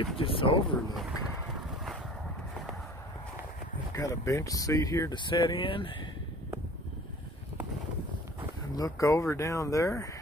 At this overlook. I've got a bench seat here to set in. And look over down there.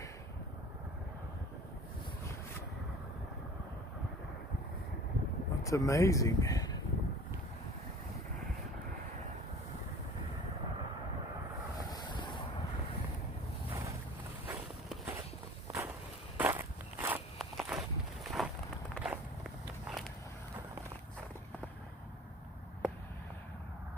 That's amazing.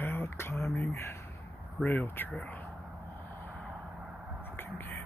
Cloud climbing rail trail. Canyon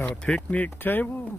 Got a picnic table.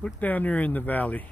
Look down there in the valley.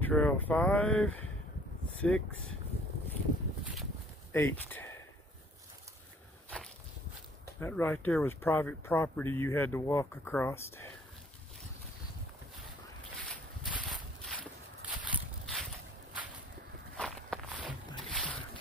Trail five, six, eight. That right there was private property you had to walk across.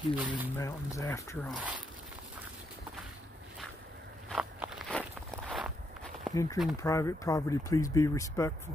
Few of the mountains after all. Entering private property, please be respectful.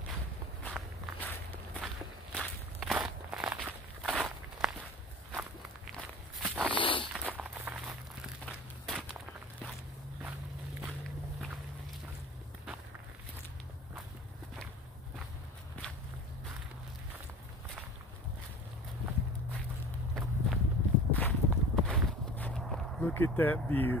Look at that view.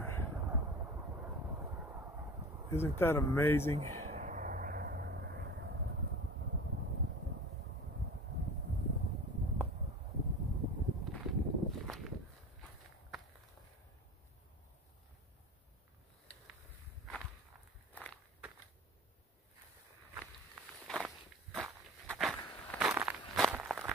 Isn't that amazing?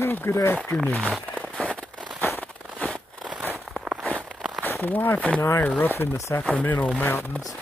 Well, good afternoon. The wife and I are up in the Sacramento mountains.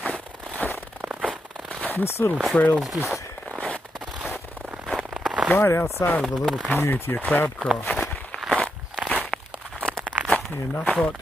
This little trail's just right outside of the little community of Cloudcroft. And I thought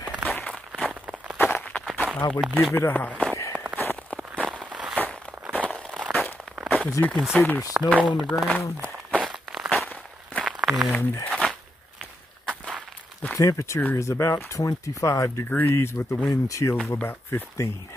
I would give it a hike. As you can see, there's snow on the ground and the temperature is about 25 degrees with the wind chill of about 15.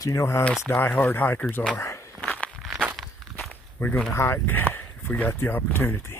Do you know how us die-hard hikers are? We're going to hike if we got the opportunity.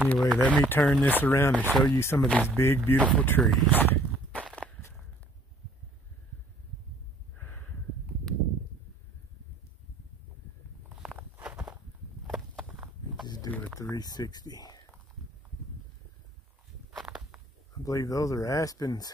Anyway, let me turn this around and show you some of these big, beautiful trees. Just do a 360. I believe those are aspens.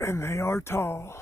And they are tall.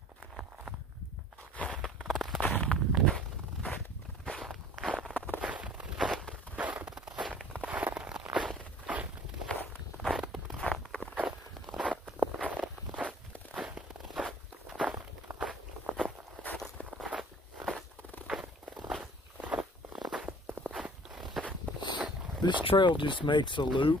This trail just makes a loop.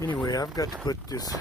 Anyway, I've got to put this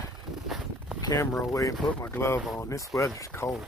camera away and put my glove on. This weather's cold.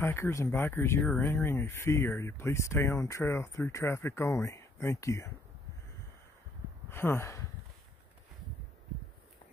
Hikers and bikers, you are entering a fee area. Please stay on trail through traffic only. Thank you. Huh.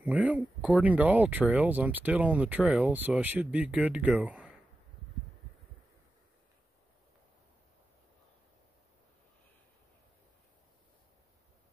Well, according to AllTrails, I'm still on the trail, so I should be good to go.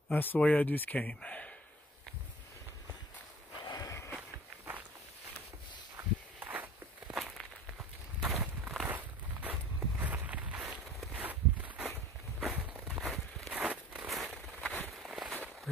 That's the way I just came.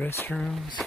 Restrooms.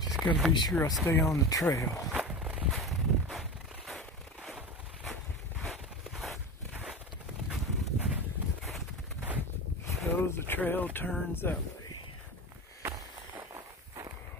Just gotta be sure I stay on the trail. Shows the trail turns that way.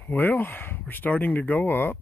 Well, we're starting to go up.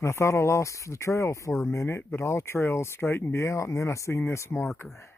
And I thought I lost the trail for a minute, but AllTrails straightened me out and then I seen this marker.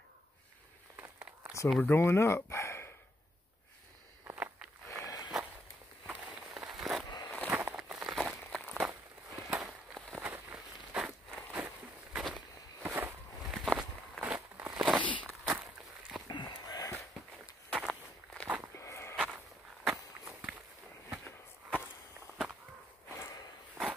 So we're going up.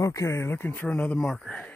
Okay, looking for another marker.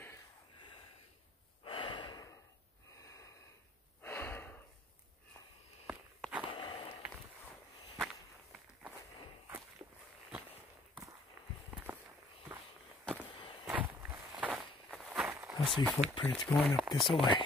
I see footprints going up this way.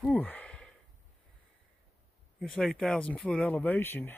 Whew. This 8,000 foot elevation,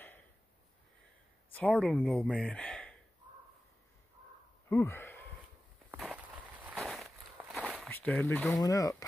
it's hard on an old man. Whew. We're steadily going up.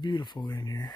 Beautiful in here.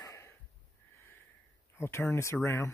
I'll turn this around,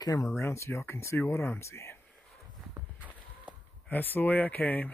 camera around so y'all can see what I'm seeing. That's the way I came.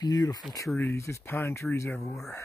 Beautiful trees, just pine trees everywhere.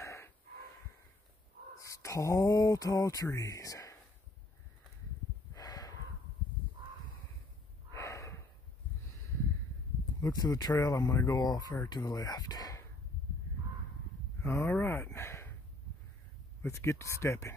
Just tall, tall trees. Look to the trail, I'm going to go off there to the left. All right, let's get to stepping.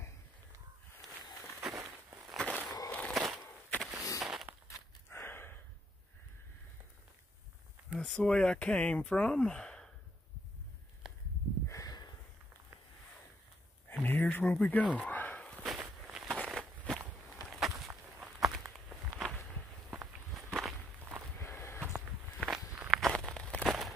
That's the way I came from. And here's where we go.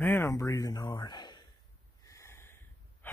Man, I'm breathing hard.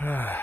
I'm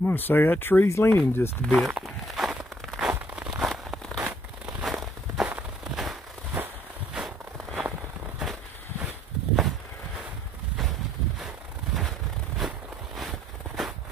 going to say that tree's leaning just a bit.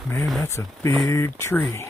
Man, that's a big tree.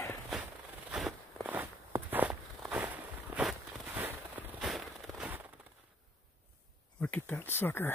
Look at that sucker.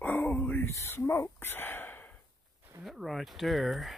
Holy smokes. That right there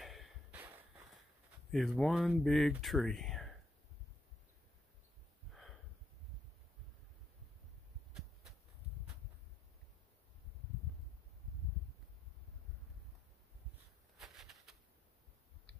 is one big tree.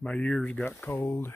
My ears got cold.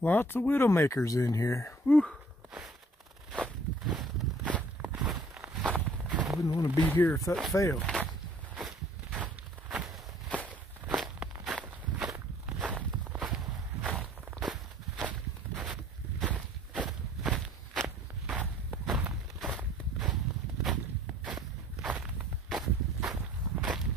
Lots of widowmakers in here. Whew. I wouldn't want to be here if that failed.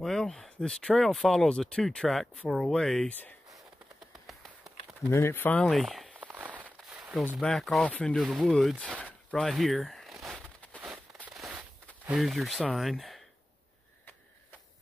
Well, this trail follows a two track for a ways. And then it finally goes back off into the woods right here. Here's your sign.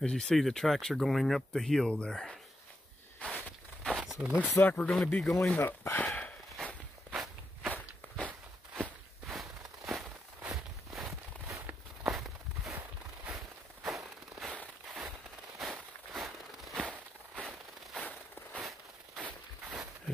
As you see, the tracks are going up the hill there. So it looks like we're going to be going up.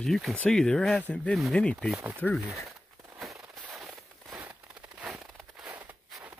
As you can see, there hasn't been many people through here.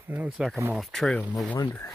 It looks like I'm off trail, no wonder.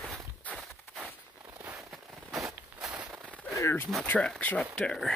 There's my tracks right there.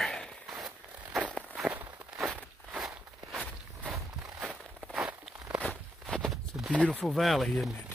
It's a beautiful valley, isn't it?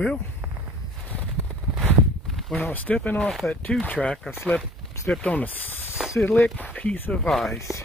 Well, when I was stepping off that two track, I slept, stepped on a slick piece of ice.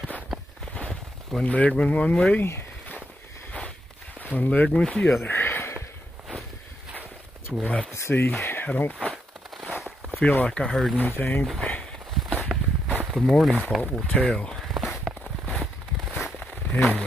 One leg went one way, one leg went the other. So we'll have to see. I don't feel like I heard anything, but the morning part will tell. Anyway.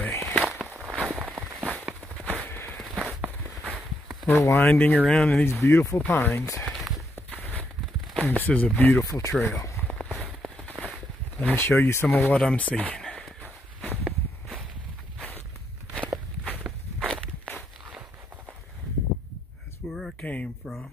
We're winding around in these beautiful pines. And this is a beautiful trail. Let me show you some of what I'm seeing. That's where I came from.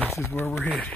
This is where we're headed.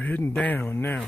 We're heading down now.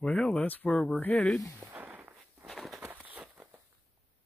Well, that's where we're headed.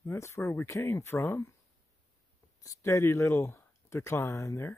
That's where we came from steady little decline there.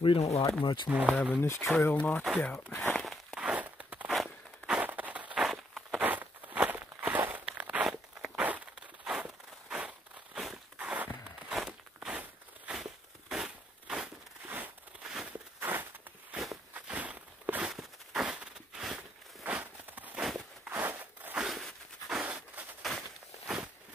We don't like much more having this trail knocked out.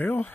Well,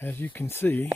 as you can see,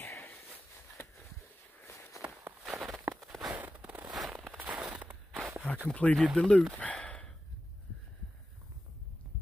I completed the loop.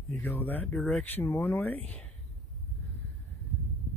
You go that direction one way,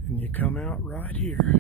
and you come out right here.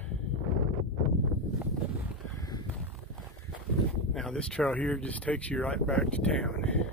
Now this trail here just takes you right back to town.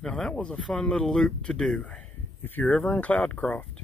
Now that was a fun little loop to do. If you're ever in Cloudcroft,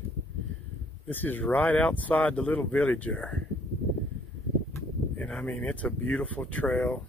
this is right outside the little village there. And I mean, it's a beautiful trail.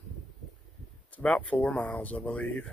It's about four miles, I believe.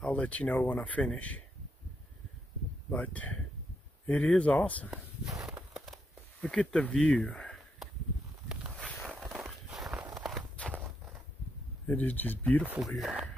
I'll let you know when I finish. But it is awesome. Look at the view. It is just beautiful here.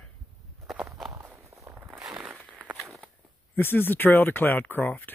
This is the trail to Cloudcroft.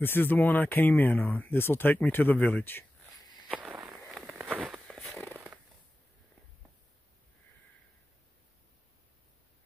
This is the one I came in on. This will take me to the village.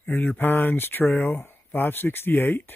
There's your Pines Trail 568.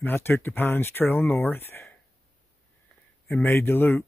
And I took the Pines Trail north and made the loop.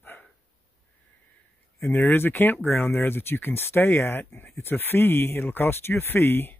And there is a campground there that you can stay at. It's a fee. It'll cost you a fee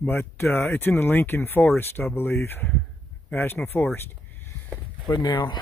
but uh, it's in the Lincoln Forest, I believe, National Forest. But now,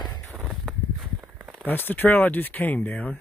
that's the trail I just came down.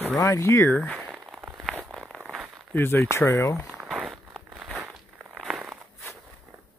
Right here is a trail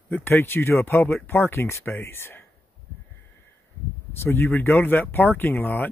that takes you to a public parking space. So you would go to that parking lot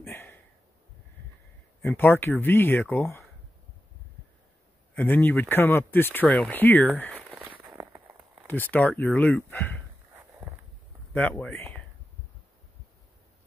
and park your vehicle and then you would come up this trail here to start your loop that way.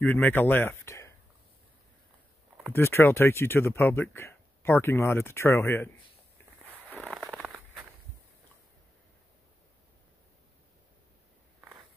You would make a left. But this trail takes you to the public parking lot at the trailhead.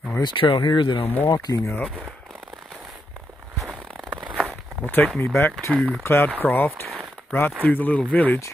Now this trail here that I'm walking up will take me back to Cloudcroft, right through the little village.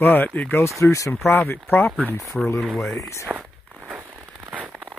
But it goes through some private property for a little ways.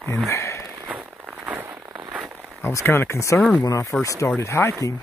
And I was kind of concerned when I first started hiking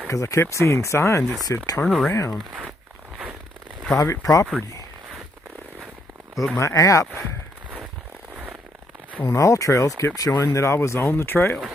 because I kept seeing signs that said turn around, private property. But my app on AllTrails kept showing that I was on the trail.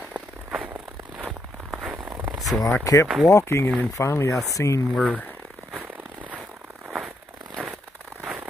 So I kept walking and then finally I seen where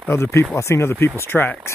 other people, I seen other people's tracks.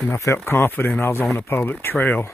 And I felt confident I was on a public trail.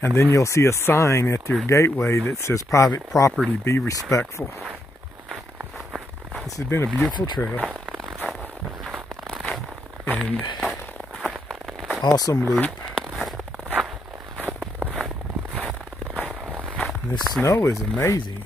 And then you'll see a sign at your gateway that says private property, be respectful. This has been a beautiful trail. And awesome loop. And this snow is amazing.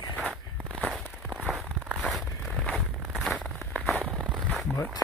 But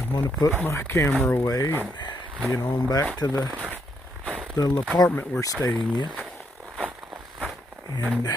I'm going to put my camera away and get on back to the little apartment we're staying in and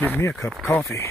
get me a cup of coffee.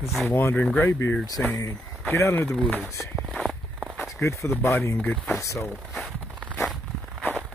This is a wandering graybeard saying, get out into the woods. It's good for the body and good for the soul.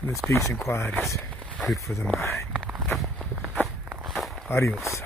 And this peace and quiet is good for the mind. Adios.